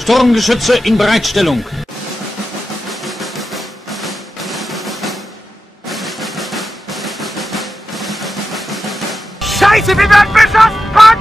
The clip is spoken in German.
Sturmgeschütze in Bereitstellung. Scheiße, wir werden beschossen! Halt!